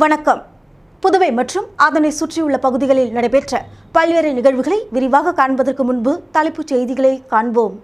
வணக்கம். புதுவை மற்றும் அதனை சுற்றியுள்ள பகுதிகளில் நடைபெற்ற பல்வேறு நிகழ்வுகளை விரிவாக காண்பதற்கு முன்பு தலைப்புச் செய்திகளை காண்போம்.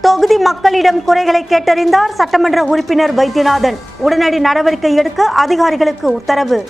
தொகுதி மக்களிடம் குறைகளை கேட்டறிந்தார் சட்டமன்ற உறுப்பினர் வைத்தியநாதன். உடனடி நடவடிக்கை எடுக்க அதிகாரிகளுக்கு உத்தரவு.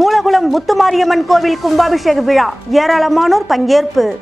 மூலகுளம் முத்துமாரியம்மன் கோவில் கும்பாபிஷேக விழா. ஏராளமானோர் பங்கேற்பு.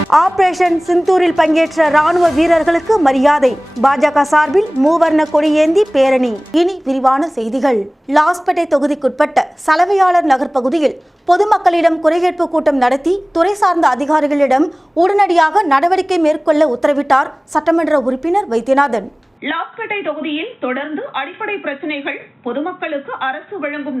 ஆபரேஷன் சிந்தூரில் பங்கேற்ற ராணுவ வீரர்களுக்கு மரியாதை. பாஜக சார்பில் மூவர்ண கொடியேந்தி பேரணி. இனி விரிவான செய்திகள். லாஸ்பேட்டை தொகுதிக்குட்பட்ட சலவையாளர் நகர் பகுதியில் பொதுமக்களிடம் குறைகேட்பு கூட்டம் நடத்தி துறை சார்ந்த அதிகாரிகளிடம் உடனடியாக நடவடிக்கை மேற்கொள்ள உத்தரவிட்டார் சட்டமன்ற உறுப்பினர் வைத்தியநாதன். லாஸ்பேட்டை தொகுதியில் தொடர்ந்து அடிப்படை பிரச்சனைகள் பொதுமக்களுக்கு அரசு வழங்கும்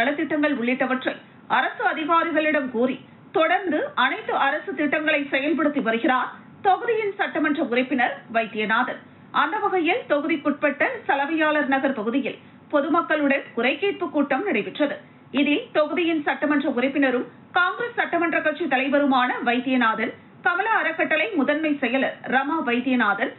நலத்திட்டங்கள் உள்ளிட்டவற்றை அரசு அதிகாரிகளிடம் கூறி தொடர்ந்து அனைத்து அரசு திட்டங்களை செயல்படுத்தி வருகிறார் தொகுதியின் சட்டமன்ற உறுப்பினர் வைத்தியநாதன். அந்த வகையில் தொகுதிக்குட்பட்ட சலவையாளர் நகர் பகுதியில் பொதுமக்களுடன் குறை கேட்பு கூட்டம் நடைபெற்றது. இதில் தொகுதியின் சட்டமன்ற உறுப்பினரும் காங்கிரஸ் சட்டமன்ற கட்சி தலைவருமான வைத்தியநாதன் கமல அறக்கட்டளை முதன்மை செயலர் ரமா வைத்தியநாதன்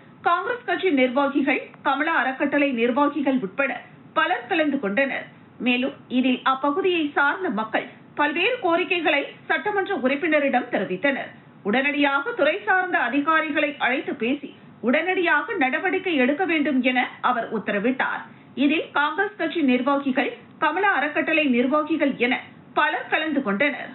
காங்கிரஸ் கட்சி நிர்வாகிகள் கமல அறக்கட்டளை நிர்வாகிகள் உட்பட பலர் கலந்து கொண்டனர். மேலும் இதில் அப்பகுதியை சார்ந்த மக்கள் பல்வேறு கோரிக்கைகளை சட்டமன்ற உறுப்பினரிடம் தெரிவித்தனர். உடனடியாக துறை சார்ந்த அதிகாரிகளை அழைத்து பேசி உடனடியாக நடவடிக்கை எடுக்க வேண்டும் என அவர் உத்தரவிட்டார். இதில் காங்கிரஸ் கட்சி நிர்வாகிகள் கமல அறக்கட்டளை நிர்வாகிகள் என பலர் கலந்து கொண்டனர்.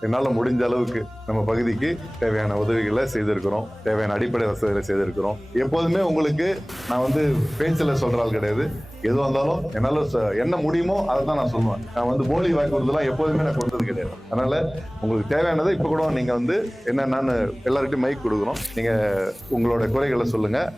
என்னால் முடிஞ்ச அளவுக்கு நம்ம பகுதிக்கு தேவையான உதவிகளை செய்திருக்கிறோம். தேவையான அடிப்படை வசதிகளை செய்திருக்கிறோம். எப்போதுமே உங்களுக்கு நான் வந்து பேச்சில் சொல்ற ஆள் கிடையாது. எதுவாக இருந்தாலும் என்னால் ச- என்ன முடியுமோ அதை தான் நான் சொல்லுவேன். நான் வந்து போலி வாக்குறுதலாம் எப்போதுமே நான் கொடுத்தது கிடையாது. அதனால உங்களுக்கு தேவையானதை இப்போ கூட நீங்க வந்து என்னென்னு எல்லாருக்கிட்டையும் மைக் கொடுக்குறோம். நீங்க உங்களோட குறைகளை சொல்லுங்க.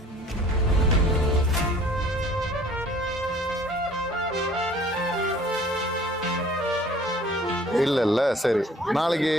இல்ல இல்ல சரி. நாளைக்கு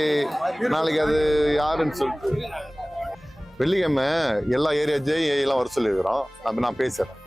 நாளைக்கு அது யாருன்னு சொல்லிட்டு. வெள்ளிக்கிழமை எல்லா ஏரியா ஜேஐ எல்லாம் வர சொல்லியிருக்கிறோம். அப்ப நான் பேசுறேன்.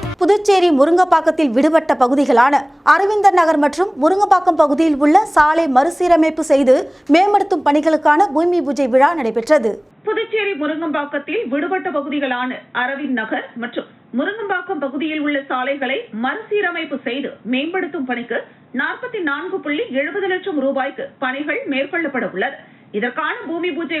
புதுச்சேரி முருங்கப்பாக்கத்தில் விடுபட்ட பகுதிகளான அரவிந்தர் நகர் மற்றும் முருங்கப்பாக்கம் பகுதியில் உள்ள சாலை மறுசீரமைப்பு செய்து மேம்படுத்தும் பணிகளுக்கான பூமி பூஜை விழா நடைபெற்றது. புதுச்சேரி முருங்கம்பாக்கத்தில் விடுபட்ட பகுதிகளான அரவிந்த் நகர் மற்றும் முருங்கம்பாக்கம் பகுதியில் உள்ள சாலைகளை மறுசீரமைப்பு செய்து மேம்படுத்தும் பணிக்கு நாற்பத்தி நான்கு புள்ளி எழுபது லட்சம் ரூபாய்க்கு பணிகள் மேற்கொள்ளப்பட உள்ளது. இதற்கான பூமி பூஜை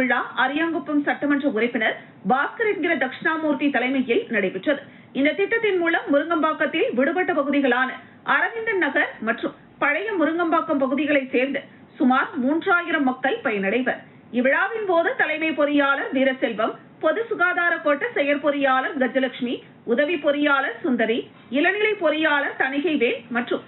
விழா அரியாங்குப்பம் சட்டமன்ற உறுப்பினர் பாஸ்கர் என்கிற தட்சிணாமூர்த்தி தலைமையில் நடைபெற்றது. இந்த திட்டத்தின் மூலம் முருங்கம்பாக்கத்தில் விடுபட்ட பகுதிகளான அரவிந்தன் நகர் மற்றும் பழைய முருங்கம்பாக்கம் பகுதிகளைச் சேர்ந்த சுமார் மூன்றாயிரம் மக்கள் பயனடைவர். இவ்விழாவின் போது தலைமை பொறியாளர் வீரசெல்வம் பொது சுகாதார கோட்ட செயற்பொறியாளர் கஜலட்சுமி உதவி பொறியாளர் சுந்தரி இளநிலை பொறியாளர் தணிகைவேல் மற்றும்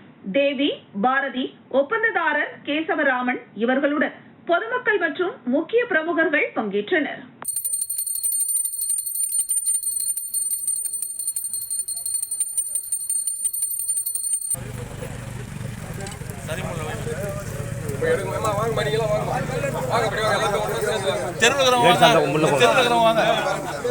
தேவி பாரதி ஒப்பந்ததாரர் கேசவராமன் இவர்களுடன் பொதுமக்கள் மற்றும் முக்கிய பிரமுகர்கள் பங்கேற்றனர்.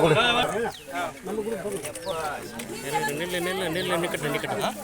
கொடு நிக்கட்டும் நிக்கட்டும்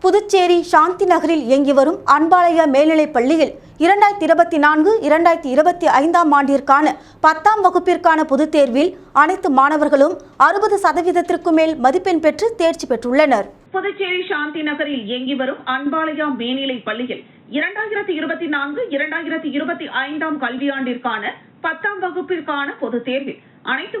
புதுச்சேரி சாந்தி நகரில் இயங்கி வரும் அன்பாலய மேல்நிலைப் பள்ளியில் இரண்டாயிரத்தி இருபத்தி நான்கு இரண்டாயிரத்தி இருபத்தி ஐந்தாம் ஆண்டிற்கான பத்தாம் வகுப்பிற்கான பொதுத் தேர்வில் அனைத்து மாணவர்களும் அறுபது சதவீதத்திற்கு மேல் மதிப்பெண் பெற்று தேர்ச்சி பெற்றுள்ளனர். புதுச்சேரி சாந்தி நகரில் இயங்கி வரும் அன்பாலயா மேல்நிலை பள்ளியில் இரண்டாயிரத்தி இருபத்தி நான்கு இரண்டாயிரத்தி இருபத்தி ஐந்தாம் கல்வியாண்டிற்கான பத்தாம் வகுப்பிற்கான பொதுத் தேர்வில் அனைத்து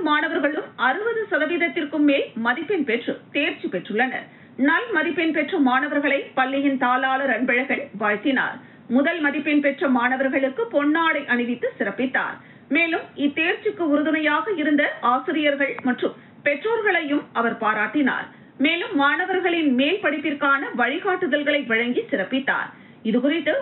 மாணவர்களும் அறுபது சதவீதத்திற்கும் மேல் மதிப்பெண் பெற்று தேர்ச்சி பெற்றுள்ளனர். நல் மதிப்பெண் பெற்ற மாணவர்களை பள்ளியின் தாளாளர் அன்பழகன் வாழ்த்தினார். முதல் மதிப்பெண் பெற்ற மாணவர்களுக்கு பொன்னாடை அணிவித்து சிறப்பித்தார். மேலும் இத்தேர்ச்சிக்கு உறுதுணையாக இருந்த ஆசிரியர்கள் மற்றும் பெற்றோர்களையும் அவர் பாராட்டினார். மேலும் மாணவர்களின் மேல் படிப்பிற்கான வழிகாட்டுதல்களை வழங்கி சிறப்பித்தார். இதுகுறித்து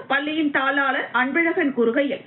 பள்ளியின் தாளாளர் அன்பழகன் கூறுகையில்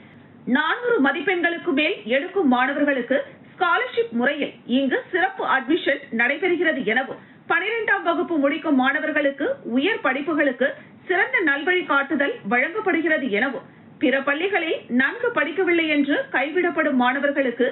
நானூறு மதிப்பெண்களுக்கு மேல் எடுக்கும் மாணவர்களுக்கு ஸ்காலர்ஷிப் முறையில் இங்கு சிறப்பு அட்மிஷன் நடைபெறுகிறது எனவும் பனிரெண்டாம் வகுப்பு முடிக்கும் மாணவர்களுக்கு உயர் படிப்புகளுக்கு சிறந்த நல்வழி காட்டுதல் வழங்கப்படுகிறது எனவும் பிற பள்ளிகளில் நன்கு படிக்கவில்லை என்று கைவிடப்படும் மாணவர்களுக்கு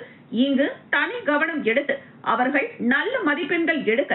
இங்கு தனி கவனம் எடுத்து அவர்கள் நல்ல மதிப்பெண்கள் எடுக்க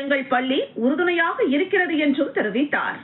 எங்கள் பள்ளி உறுதுணையாக இருக்கிறது என்றும் தெரிவித்தார்.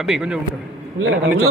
தம்பி கொஞ்சம் அனுப்பிச்சு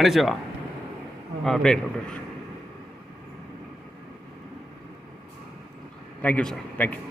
அனுப்பிச்சு வா. ஆ அப்படியே அப்படியே தேங்க்யூ சார் தேங்க்யூ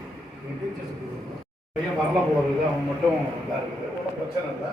வரல போகிறது அவன் மட்டும் இதாக இருக்குது. ஒன்றும் பிரச்சனை இல்லை.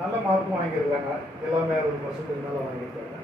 நல்ல மார்க்கும் வாங்கியிருக்காங்க. எல்லாமே அறுபது பர்சன்டேஜ் மேலே வாங்கியிருக்காங்க.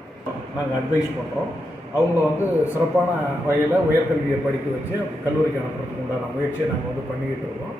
நாங்கள் அட்வைஸ் பண்ணுறோம் அவங்கள வந்து சிறப்பான வகையில் உயர்கல்வியை படிக்க வச்சு கல்லூரிக்கு அனுப்புறதுக்கு உண்டான முயற்சியை நாங்கள் வந்து பண்ணிக்கிட்டு இருக்கோம்.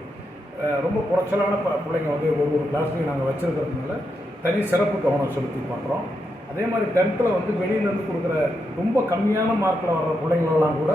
ரொம்ப குறைச்சலான பிள்ளைங்க வந்து ஒரு ஒரு கிளாஸ்லையும் நாங்கள் வச்சுருக்கிறதுனால தனி சிறப்பு கவனம் செலுத்தி பண்ணுறோம் அதே மாதிரி டென்த்தில் வந்து வெளியிலேருந்து கொடுக்குற ரொம்ப கம்மியான மார்க்கில் வர்ற பிள்ளைங்களெல்லாம் கூட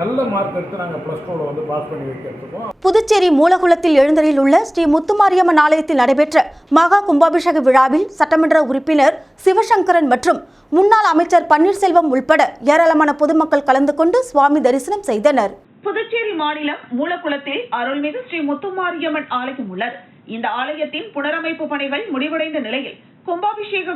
நல்ல மார்க் எடுத்து நாங்கள் ப்ளஸ் டூவில் வந்து பாஸ் பண்ணி வைக்கிறதுக்கும் புதுச்சேரி மூலகுளத்தில் எழுந்தரில் உள்ள ஸ்ரீ முத்துமாரியம்மன் ஆலயத்தில் நடைபெற்ற மகா கும்பாபிஷேக விழாவில் சட்டமன்ற உறுப்பினர் சிவசங்கரன் மற்றும் முன்னாள் அமைச்சர் பன்னீர்செல்வம் உள்பட ஏராளமான பொதுமக்கள் கலந்து கொண்டு சுவாமி தரிசனம் செய்தனர். புதுச்சேரி மாநிலம் மூலக்குளத்தில் அருள்மிகு ஸ்ரீ முத்துமாரியம்மன் ஆலயம் உள்ளது. இந்த ஆலயத்தின் புனரமைப்பு பணிகள் முடிவடைந்த நிலையில் கும்பாபிஷேக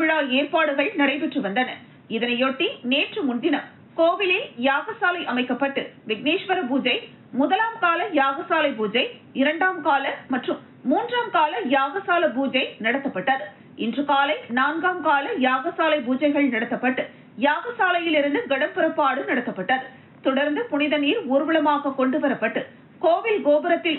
விழா ஏற்பாடுகள் நடைபெற்று வந்தன. இதனையொட்டி நேற்று முன்தினம் கோவிலில் யாகசாலை அமைக்கப்பட்டு விக்னேஸ்வர பூஜை முதலாம் கால யாகசாலை பூஜை இரண்டாம் கால மற்றும் மூன்றாம் கால யாகசால பூஜை நடத்தப்பட்டது. இன்று காலை நான்காம் கால யாகசாலை பூஜைகள் நடத்தப்பட்டு யாகசாலையிலிருந்து கடப்புறப்பாடு நடத்தப்பட்டது. தொடர்ந்து புனித நீர் ஊர்வலமாக கொண்டு வரப்பட்டு கோவில் கோபுரத்தில்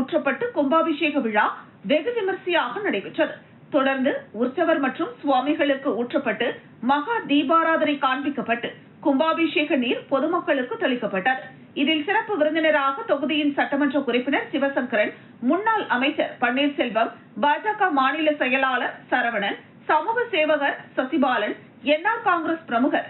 ஊற்றப்பட்டு கும்பாபிஷேக விழா வெகு விமர்சையாக நடைபெற்றது. தொடர்ந்து உற்சவர் மற்றும் சுவாமிகளுக்கு ஊற்றப்பட்டு மகா தீபாராதனை காண்பிக்கப்பட்டு கும்பாபிஷேக நீர் பொதுமக்களுக்கு தெளிக்கப்பட்டது. இதில் சிறப்பு விருந்தினராக தொகுதியின் சட்டமன்ற உறுப்பினர் சிவசங்கரன் முன்னாள் அமைச்சர் பன்னீர்செல்வம் பாஜக மாநில செயலாளர் சரவணன் சமூக சேவகர் சசிபாலன் என்ஆர் காங்கிரஸ் பிரமுகர்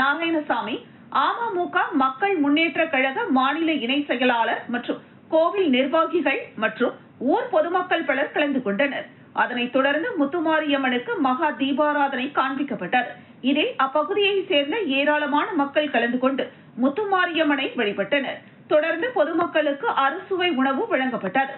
நாராயணசாமி அமமுக மக்கள் முன்னேற்ற கழக மாநில இணை செயலாளர் மற்றும் கோவில் நிர்வாகிகள் மற்றும் ஊர் பொதுமக்கள் பலர் கலந்து கொண்டனர். அதனைத் தொடர்ந்து முத்துமாரியம்மனுக்கு மகா தீபாராதனை காண்பிக்கப்பட்டது. இதில் அப்பகுதியை சேர்ந்த ஏராளமான மக்கள் கலந்து கொண்டு முத்துமாரியம்மனை வழிபட்டனர். தொடர்ந்து பொதுமக்களுக்கு அறுசுவை உணவு வழங்கப்பட்டது.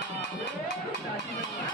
Thank you.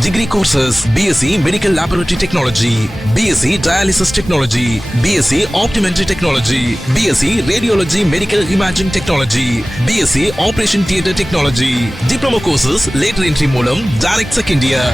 Degree courses BSc Medical Laboratory Technology, BSc Dialysis Technology, BSc Optometry Technology, BSc Radiology Medical Imaging Technology, BSc Operation Theatre Technology, Diploma courses later entry மூலம் direct second year.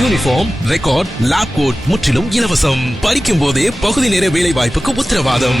Uniform record lab coat முற்றிலும் இலவசம் படிக்கும் போதே பகுதி நேர வேலை வாய்ப்புக்கு உத்தரவாதம்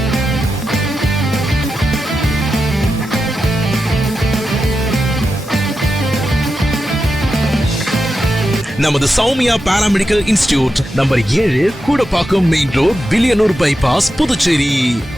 நமது சௌமியா பாராமெடிக்கல் இன்ஸ்டிடியூட் நம்பர் ஏழு Koodapakkam main road Villianur bypass Puducherry.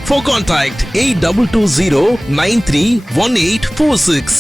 For contact A double two zero nine three one eight four six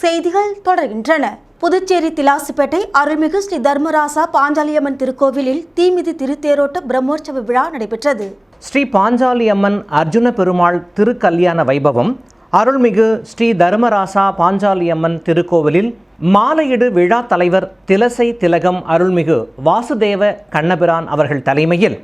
செய்திகள் தொடர்கின்றன. புதுச்சேரி திலாசுப்பேட்டை அருள்மிகு ஸ்ரீ தர்மராசா பாஞ்சாலியம்மன் திருக்கோவிலில் தீமிதி திருத்தேரோட்ட பிரம்மோற்சவ விழா நடைபெற்றது. ஸ்ரீ பாஞ்சாலியம்மன் அர்ஜுன பெருமாள் திருக்கல்யாண வைபவம் அருள்மிகு ஸ்ரீ தர்மராசா பாஞ்சாலியம்மன் திருக்கோவிலில் மாலையிடு விழா தலைவர் திலசை திலகம் அருள்மிகு வாசுதேவ கண்ணபிரான் அவர்கள் தலைமையில்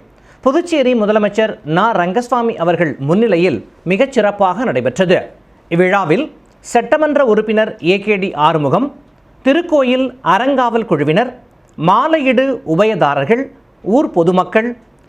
புதுச்சேரி முதலமைச்சர் நா. ரங்கசுவாமி அவர்கள் முன்னிலையில் மிகச் சிறப்பாக நடைபெற்றது. இவ்விழாவில் சட்டமன்ற உறுப்பினர் ஏகேடி ஆறுமுகம் திருக்கோயில் அறங்காவல் குழுவினர் மாலையிடு உபயதாரர்கள் ஊர் பொதுமக்கள்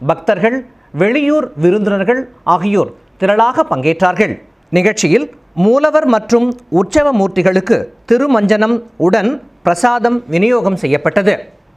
பக்தர்கள் வெளியூர் விருந்தினர்கள் ஆகியோர் திரளாக பங்கேற்றார்கள். நிகழ்ச்சியில் மூலவர் மற்றும் உற்சவ மூர்த்திகளுக்கு திருமஞ்சனம் உடன் பிரசாதம் விநியோகம் செய்யப்பட்டது.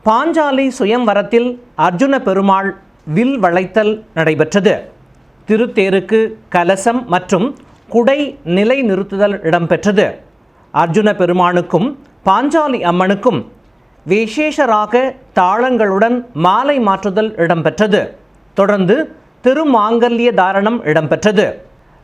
பாஞ்சாலி சுயம்வரத்தில் அர்ஜுன பெருமாள் வில் வளைத்தல் நடைபெற்றது. திருத்தேருக்கு கலசம் மற்றும் குடை நிலை நிறுத்துதல் இடம்பெற்றது. அர்ஜுன பெருமானுக்கும் பாஞ்சாலி அம்மனுக்கும் விசேஷராக தாளங்களுடன் மாலை மாற்றுதல் இடம்பெற்றது. தொடர்ந்து திருமாங்கல்ய தாரணம் இடம்பெற்றது.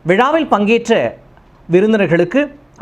விழாவில் பங்கேற்ற விருந்தினர்களுக்கு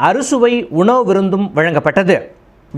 அறுசுவை உணவு விருந்தும் வழங்கப்பட்டது.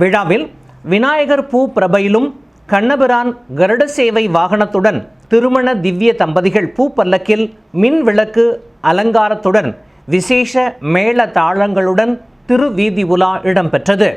விழாவில் விநாயகர் பூ பிரபையிலும் கண்ணபிரான் கருட சேவை வாகனத்துடன் திருமண திவ்ய தம்பதிகள் பூ பல்லக்கில் மின் விளக்கு அலங்காரத்துடன் விசேஷ மேள தாளங்களுடன் திருவீதி உலா இடம்பெற்றது.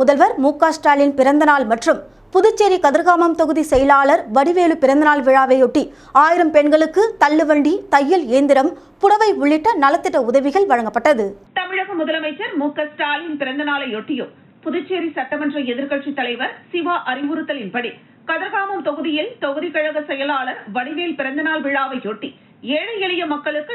முதல்வர் மு க ஸ்டாலின் பிறந்தநாள் மற்றும் புதுச்சேரி கதிர்காமம் தொகுதி செயலாளர் வடிவேலு பிறந்தநாள் விழாவையொட்டி ஆயிரம் பெண்களுக்கு தள்ளுவண்டி தையல் இயந்திரம் புடவை உள்ளிட்ட நலத்திட்ட உதவிகள் வழங்கப்பட்டது. தமிழக முதலமைச்சர் மு க ஸ்டாலின் பிறந்தநாளையொட்டியும் புதுச்சேரி சட்டமன்ற எதிர்க்கட்சித் தலைவர் சிவா அறிவுறுத்தலின்படி கதிர்காமம் தொகுதியில் தொகுதி கழக செயலாளர் வடிவேல் பிறந்தநாள் விழாவையொட்டி ஏழை எளிய மக்களுக்கு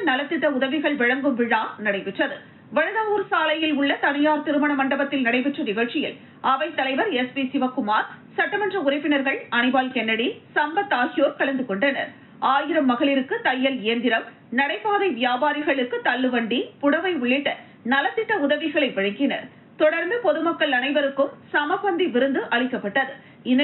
நலத்திட்ட உதவிகள் வழங்கும் விழா நடைபெற்றது. வழுதாவூர் சாலையில் உள்ள தனியார் திருமண மண்டபத்தில் நடைபெற்ற நிகழ்ச்சியில் அவைத் தலைவர் எஸ் பி சிவக்குமார் சட்டமன்ற உறுப்பினர்கள் அனிபால் கென்னடி சம்பத் ஆகியோர் கலந்து கொண்டனர். ஆயிரம் மகளிருக்கு தையல் இயந்திரம் நடைபாதை வியாபாரிகளுக்கு தள்ளுவண்டி புடவை உள்ளிட்ட நலத்திட்ட உதவிகளை வழங்கினர். தொடர்ந்து பொதுமக்கள் அனைவருக்கும் சமபந்தி விருந்து அளிக்கப்பட்டது. இந்த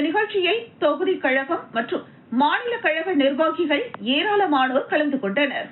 நிகழ்ச்சியை தொகுதி கழகம் மற்றும் மாநில கழக நிர்வாகிகள் ஏராளமானோர் கலந்து கொண்டனர்.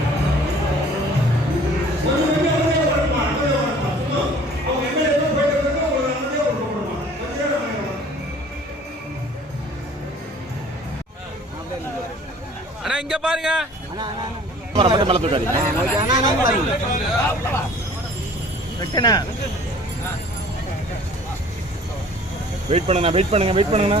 வெயிட் பண்ணுங்கண்ணா வெயிட் பண்ணுங்க வெயிட் பண்ணுங்கண்ணா.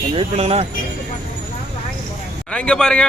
கொஞ்சம் வெயிட் பண்ணுங்கண்ணா. அண்ணா இங்க பாருங்க.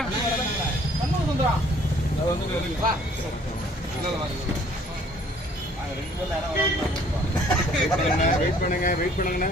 வெயிட் பண்ணுங்க வெயிட் பண்ணுங்கண்ணா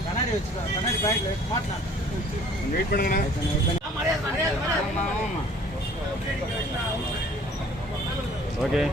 வெயிட் பண்ணுங்கண்ணா ஓகே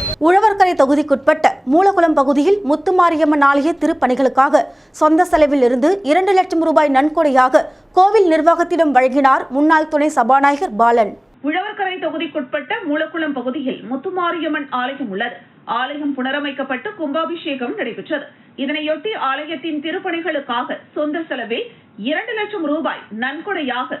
உழவர்கரை தொகுதிக்குட்பட்ட மூலகுளம் பகுதியில் முத்துமாரியம்மன் ஆலய திருப்பணிகளுக்காக சொந்த செலவில் இருந்து இரண்டு லட்சம் ரூபாய் நன்கொடையாக கோவில் நிர்வாகத்திடம் வழங்கினார் முன்னாள் துணை சபாநாயகர் பாலன். உழவர்கரை தொகுதிக்குட்பட்ட மூலக்குளம் பகுதியில் முத்துமாரியம்மன் ஆலயம் உள்ளது. ஆலயம் புனரமைக்கப்பட்டு கும்பாபிஷேகம் நடைபெற்றது. இதனையொட்டி ஆலயத்தின் திருப்பணிகளுக்காக சொந்த செலவில் இரண்டு லட்சம் ரூபாய் நன்கொடையாக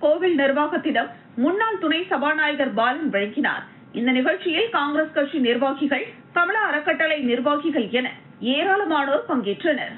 கோவில் நிர்வாகத்திடம் முன்னாள் துணை சபாநாயகர் பாலன் வழங்கினார். இந்த நிகழ்ச்சியில் காங்கிரஸ் கட்சி நிர்வாகிகள் தமிழ அறக்கட்டளை நிர்வாகிகள் என ஏராளமானோர் பங்கேற்றனர்.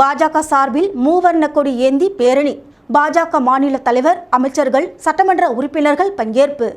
பாஜக சார்பில் மூவர்ண கொடி ஏந்தி பேரணி. பாஜக மாநில தலைவர் அமைச்சர்கள் சட்டமன்ற உறுப்பினர்கள் பங்கேற்பு.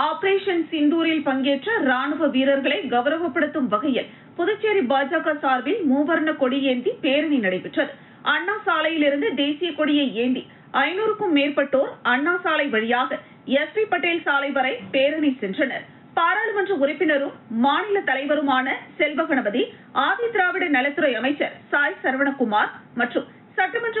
ஆபரேஷன் சிந்தூரில் பங்கேற்ற ராணுவ வீரர்களை கௌரவப்படுத்தும் வகையில் புதுச்சேரி பாஜக சார்பில் மூவர்ண கொடியேந்தி பேரணி நடைபெற்றது. அண்ணா சாலையிலிருந்து தேசிய கொடியை ஏந்தி ஐநூறுக்கும் மேற்பட்டோர் அண்ணா சாலை வழியாக எஸ் பி பட்டேல் சாலை வரை பேரணி சென்றனர். பாராளுமன்ற உறுப்பினரும் மாநில தலைவருமான செல்வ கணபதி ஆதி திராவிட நலத்துறை அமைச்சர் சாய் சரவணகுமார் மற்றும் சட்டமன்ற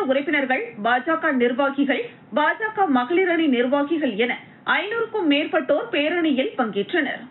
உறுப்பினர்கள் பாஜக நிர்வாகிகள் பாஜக மகளிர் அணி நிர்வாகிகள் என ஐநூறுக்கும் மேற்பட்டோர் பேரணியில் பங்கேற்றனர்.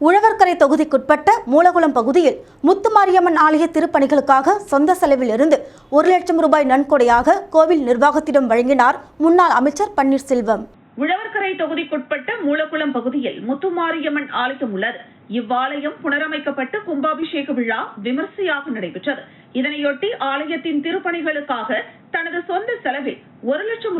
உழவர்கரை தொகுதிக்குட்பட்ட மூலகுளம் பகுதியில் முத்துமாரியம்மன் ஆலய திருப்பணிகளுக்காக சொந்த செலவில் இருந்து ஒரு லட்சம் ரூபாய் நன்கொடையாக கோவில் நிர்வாகத்திடம் வழங்கினார் முன்னாள் அமைச்சர் பன்னீர்செல்வம். உழவர்கரை தொகுதிக்குட்பட்ட மூலகுளம் பகுதியில் முத்துமாரியம்மன் ஆலயம் உள்ளது. இவ்வாலயம் புனரமைக்கப்பட்டு கும்பாபிஷேக விழா விமர்சையாக நடைபெற்றது. இதனையொட்டி ஆலயத்தின் திருப்பணிகளுக்காக தனது சொந்த செலவில் ஒரு லட்சம்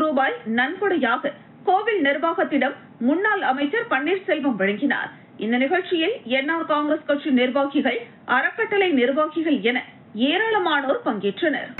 ரூபாய் நன்கொடையாக கோவில் நிர்வாகத்திடம் முன்னாள் அமைச்சர் பன்னீர்செல்வம் வழங்கினார். இந்த நிகழ்ச்சியில் என்ஆர் காங்கிரஸ் கட்சி நிர்வாகிகள் அறக்கட்டளை நிர்வாகிகள் என ஏராளமானோர் பங்கேற்றனர்.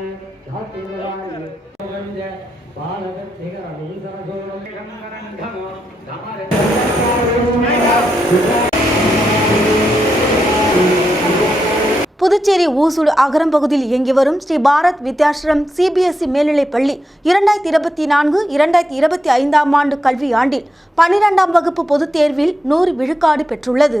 புதுச்சேரி ஊசுடு அகரம் பகுதியில் இயங்கி வரும் ஸ்ரீ பாரத் வித்யாசிரம் சிபிஎஸ்இ மேல்நிலைப் பள்ளி இரண்டாயிரத்தி இருபத்தி நான்கு இரண்டாயிரத்தி இருபத்தி ஐந்தாம் ஆண்டு கல்வி ஆண்டில் பனிரெண்டாம் வகுப்பு பொதுத் தேர்வில் நூறு விழுக்காடு பெற்றுள்ளது.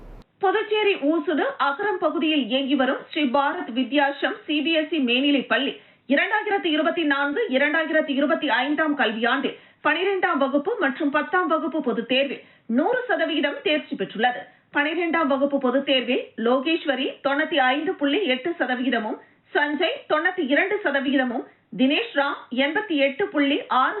புதுச்சேரி ஊசுடு அகரம் பகுதியில் இயங்கி வரும் ஸ்ரீ பாரத் வித்யாசம் சிபிஎஸ்இ மேல்நிலைப் பள்ளி இரண்டாயிரத்தி இருபத்தி நான்கு இரண்டாயிரத்தி இருபத்தி ஐந்தாம் கல்வியாண்டில் பனிரெண்டாம் வகுப்பு மற்றும் பத்தாம் வகுப்பு பொதுத் தேர்வில் நூறு சதவிகிதம் தேர்ச்சி பெற்றுள்ளது. பனிரெண்டாம் வகுப்பு பொதுத் தேர்வில் லோகேஸ்வரி தொண்ணூத்தி ஐந்து புள்ளி எட்டு சதவிகிதமும் சஞ்சய் தொண்ணூத்தி இரண்டு சதவிகிதமும் தினேஷ் ராம் எண்பத்தி எட்டு புள்ளி ஆறு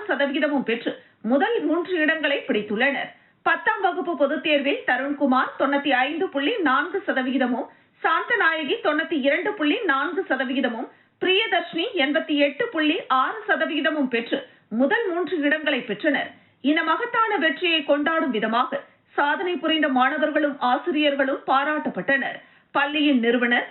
சதவிகிதமும் பெற்று முதல் மூன்று இடங்களை பிடித்துள்ளனர். பத்தாம் வகுப்பு பொதுத் தேர்வில் தருண்குமார் தொண்ணூத்தி ஐந்து புள்ளி நான்கு சதவிகிதமும் சாந்தநாயகி தொண்ணூத்தி இரண்டு புள்ளி நான்கு சதவிகிதமும் பிரியதர்ஷினி எண்பத்தி எட்டு புள்ளி ஆறு சதவிகிதமும் பெற்று முதல் மூன்று இடங்களை பெற்றனர். இந்த மகத்தான வெற்றியை கொண்டாடும் விதமாக சாதனை புரிந்த மாணவர்களும் ஆசிரியர்களும் பாராட்டப்பட்டனர். பள்ளியின் நிறுவனர்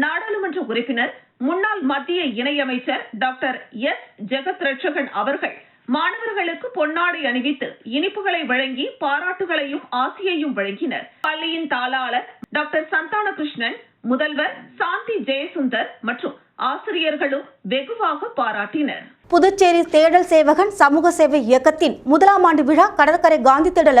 நாடாளுமன்ற உறுப்பினர் முன்னாள் மத்திய இணையமைச்சர் டாக்டர் எஸ். ஜெகத் ரட்சகன் அவர்கள் மாணவர்களுக்கு பொன்னாடை அணிவித்து இனிப்புகளை வழங்கி பாராட்டுகளையும் ஆசியையும் வழங்கினர். பள்ளியின் தாளாளர் டாக்டர் சந்தான கிருஷ்ணன் முதல்வர் சாந்தி ஜெயசுந்தர் மற்றும் ஆசிரியர்களும் வெகுவாக பாராட்டினர். புதுச்சேரி தேடல் சேவகன் சமூக சேவை இயக்கத்தின் முதலாம் ஆண்டு விழா கடற்கரை காந்தி திடல்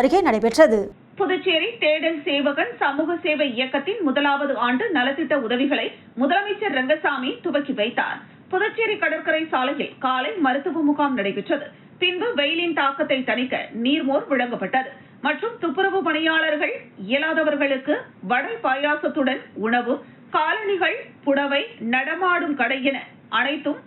அருகே நடைபெற்றது. புதுச்சேரி தேடல் சேவகன் சமூக சேவை இயக்கத்தின் முதலாவது ஆண்டு நலத்திட்ட உதவிகளை முதலமைச்சர் ரங்கசாமி துவக்கி வைத்தார். புதுச்சேரி கடற்கரை சாலையில் காலை மருத்துவ முகாம் நடைபெற்றது. பின்பு வெயிலின் தாக்கத்தை தணிக்க நீர்மோர் வழங்கப்பட்டது மற்றும் துப்புரவு பணியாளர்கள் இயலாதவர்களுக்கு வடை பாயாசத்துடன் உணவு காலணிகள் புடவை நடமாடும் கடை என அனைத்தும்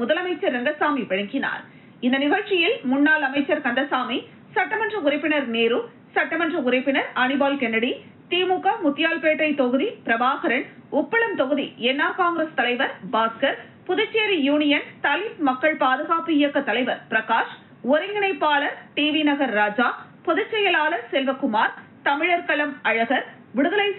முதலமைச்சர் ரங்கசாமி வழங்கினார். இந்த நிகழ்ச்சியில் முன்னாள் அமைச்சர் கந்தசாமி சட்டமன்ற உறுப்பினர் நேரு சட்டமன்ற உறுப்பினர் அனிபால் கென்னடி திமுக முத்தியால்பேட்டை தொகுதி பிரபாகரன் உப்பளம் தொகுதி என்ஆர் காங்கிரஸ் தலைவர் பாஸ்கர் புதுச்சேரி யூனியன் தலித் மக்கள் பாதுகாப்பு இயக்க தலைவர் பிரகாஷ் ஒருங்கிணைப்பாளர் டி வி நகர் ராஜா பொதுச் செயலாளர் செல்வகுமார் தமிழர் களம் அழகர் விடுதலை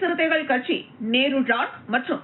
சிறுத்தைகள் கட்சி நேரு ஜான் மற்றும்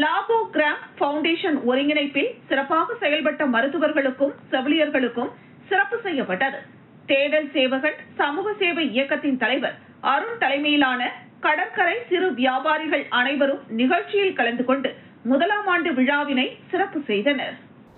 லாபோ கிராம் பவுண்டேஷன் ஒருங்கிணைப்பில் சிறப்பாக செயல்பட்ட மருத்துவர்களுக்கும் செவிலியர்களுக்கும் சிறப்பு செய்யப்பட்டது. தேடல் சேவகன் சமூக சேவை இயக்கத்தின் தலைவர் அருண் தலைமையிலான கடற்கரை சிறு வியாபாரிகள் அனைவரும் நிகழ்ச்சியில் கலந்து கொண்டு முதலாம் ஆண்டு விழாவினை சிறப்பு செய்தனர்.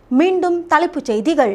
மீண்டும் தலைப்புச் செய்திகள்.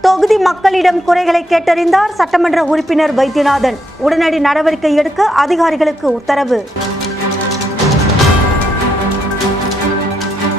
தொகுதி மக்களிடம் குறைகளை கேட்டறிந்தார் சட்டமன்ற உறுப்பினர் வைத்தியநாதன். உடனடி நடவடிக்கை எடுக்க அதிகாரிகளுக்கு உத்தரவு.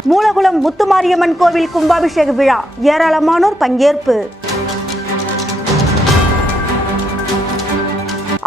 மூலகுளம் முத்துமாரியம்மன் கோவில் கும்பாபிஷேக விழா. ஏராளமானோர் பங்கேற்பு.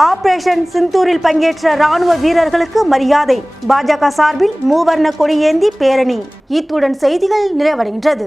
ஆபரேஷன் சிந்தூரில் பங்கேற்ற ராணுவ வீரர்களுக்கு மரியாதை. பாஜக சார்பில் மூவர்ண கொடியேந்தி பேரணி. இத்துடன் செய்திகள் நிறைவடைகின்றது.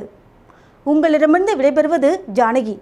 உங்களிடமிருந்து விடைபெறுவது ஜானகி.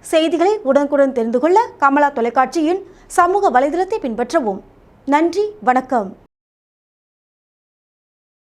செய்திகளை உடனுக்குடன் தெரிந்து கொள்ள கமலா தொலைக்காட்சியின் சமூக வலைதளத்தை பின்பற்றவும். நன்றி வணக்கம்.